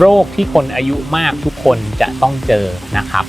โรคที่คนอายุมากทุกคนจะต้องเจอนะครับ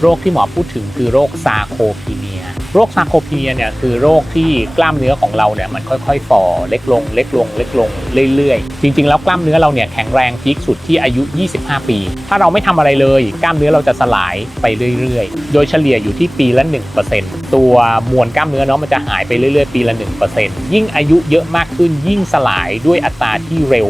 โรคที่หมอพูดถึงคือโรคซาโคพีเนีย โรคซาโคพีเนียเนี่ยคือโรคที่กล้ามเนื้อของเราเนี่ยมันค่อยๆฝ่อเล็กลง เล็กลง เล็กลงเรื่อยๆ จริงๆ แล้วกล้ามเนื้อเราเนี่ยแข็งแรงพีคสุดที่อายุ 25 ปี ถ้าเราไม่ทำอะไรเลย กล้ามเนื้อเราจะสลายไปเรื่อยๆ โดยเฉลี่ยอยู่ที่ปีละ 1%ตัวมวลกล้ามเนื้อเนาะมันจะหายไปเรื่อยๆ ปีละ 1%ยิ่งอายุเยอะมากขึ้นยิ่งสลายด้วยอัตราที่เร็ว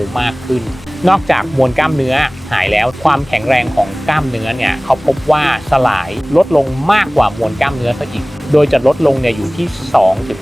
มากขึ้น นอกจากมวลกล้ามเนื้อหายแล้วความแข็งแรงของกล้ามเนื้อเนี่ยเขาพบว่าสลายลดลงมากกว่ามวลกล้ามเนื้อซะอีก โดยจะลดลงเนี่ยอยู่ที่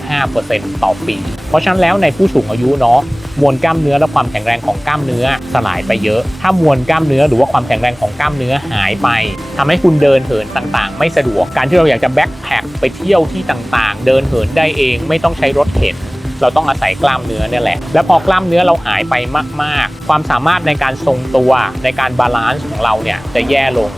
2-5%ต่อปี เพราะฉะนั้นแล้วในผู้สูงอายุเนาะมวลกล้ามเนื้อและความแข็งแรงของกล้ามเนื้อสลายไปเยอะ ถ้ามวลกล้ามเนื้อหรือว่าความแข็งแรงของกล้ามเนื้อหายไปทำให้คุณเดินเหินต่างๆ ไม่สะดวก การที่เราอยากจะแบ็คแพคไปเที่ยวที่ต่างๆ เดินเหินได้เองไม่ต้องใช้รถเข็น เราต้องอาศัยกล้ามเนื้อเนี่ยแหละ และพอกล้ามเนื้อเราหายไปมากๆ ความสามารถในการทรงตัวในการบาลานซ์ของเราเนี่ยจะแย่ลง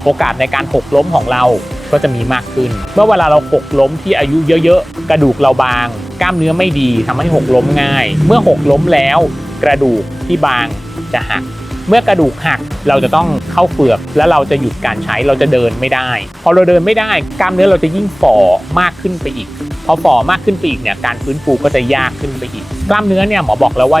โอกาสในการหกล้มของเราก็จะมีมากขึ้น เมื่อเวลาเราหกล้มที่อายุเยอะๆ กระดูกเราบาง กล้ามเนื้อไม่ดีทำให้หกล้มง่าย เมื่อหกล้มแล้ว กระดูกที่บางจะหัก เมื่อกระดูกหักเราจะต้องเข้าเฟือกแล้วเราจะหยุดการใช้เราจะเดินไม่ได้ พอเราเดินไม่ได้ กล้ามเนื้อเราจะยิ่งฝ่อมากขึ้นไปอีก พอฝ่อมากขึ้นไปอีกเนี่ยการฟื้นฟูก็จะยากขึ้นไปอีก กล้ามเนื้อเนี่ยหมอบอกแล้วว่า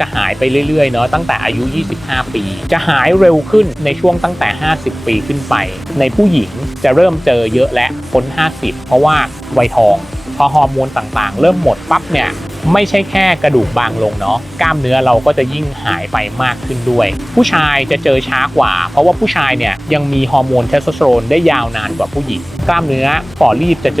จะหายไปเรื่อยๆเนาะตั้งแต่อายุ 25 ปี จะหายเร็วขึ้นในช่วงตั้งแต่ 50 ปีขึ้นไป ในผู้หญิงจะเริ่มเจอเยอะและพ้น 50 เพราะว่าวัยทอง พอฮอร์โมนต่างๆ เริ่มหมดปั๊บเนี่ยไม่ใช่แค่กระดูกบางลงเนาะกล้ามเนื้อเราก็จะยิ่งหายไปมากขึ้นด้วย ผู้ชายจะเจอช้ากว่า เพราะว่าผู้ชายเนี่ยยังมีฮอร์โมนเทสโทสเตอโรนได้ยาวนานกว่าผู้หญิง กล้ามเนื้อฝ่อรีบจะเ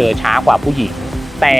จอช้ากว่าผู้หญิง แต่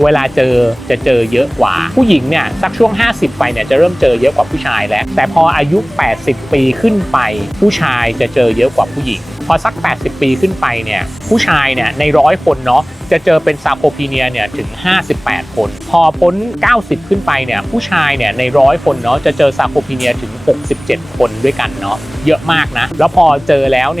เวลาเจอจะเจอเยอะกว่า ผู้หญิงเนี่ยสักช่วง 50 ไปเนี่ยจะเริ่มเจอเยอะกว่าผู้ชายแล้ว แต่พออายุ 80 ปีขึ้นไป ผู้ชายจะเจอเยอะกว่าผู้หญิง พอสัก 80 ปีขึ้นไปเนี่ยผู้ชายเนี่ยในร้อยคนเนาะจะเจอเป็นซาโคพีเนียเนี่ยถึง 58 คน พอพ้น 90 ขึ้นไปเนี่ยผู้ชายเนี่ยในร้อยคนเนาะจะเจอซาโคพีเนียถึง 67 คนด้วยกันเนาะเยอะมากนะ แล้วพอเจอแล้วเ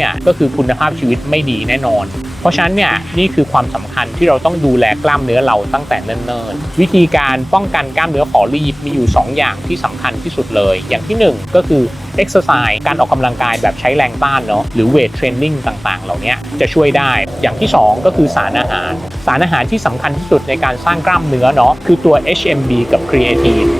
นี่ยก็คือคุณภาพชีวิตไม่ดีแน่นอน เพราะฉะนั้นเนี่ยนี่คือความสำคัญที่เราต้องดูแลกล้ามเนื้อเราตั้งแต่เนิ่นๆ วิธีการป้องกันกล้ามเนื้อขอรีบมีอยู่ 2 อย่างที่สำคัญที่สุดเลย อย่างที่ 1 ก็คือ exercise การออกกำลังกายแบบใช้แรงต้านเนาะหรือ weight training ต่าง ๆ เหล่านี้จะช่วยได้ อย่างที่ 2 ก็คือสารอาหาร สารอาหารที่สำคัญที่สุดในการสร้างกล้ามเนื้อเนาะคือตัว HMB กับ creatine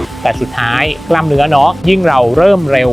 แต่สุดท้ายกล้ามเนื้อเนาะยิ่งเราเริ่มเร็ว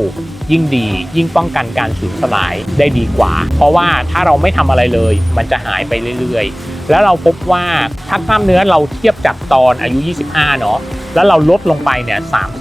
ยิ่งดี ยิ่งป้องกันการสูญสลายได้ดีกว่า เพราะว่าถ้าเราไม่ทำอะไรเลย มันจะหายไปเรื่อยๆ แล้วเราพบว่าถ้ากล้ามเนื้อเราเทียบจากตอนอายุ 25 เนาะแล้วเราลดลงไปเนี่ย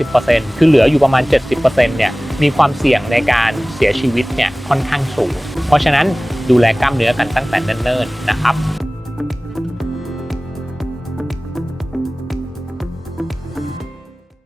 30%คือเหลืออยู่ประมาณ 70%เนี่ย มีความเสี่ยงในการเสียชีวิตเนี่ยค่อนข้างสูง เพราะฉะนั้นดูแลกล้ามเนื้อกันตั้งแต่เนิ่นๆนะครับ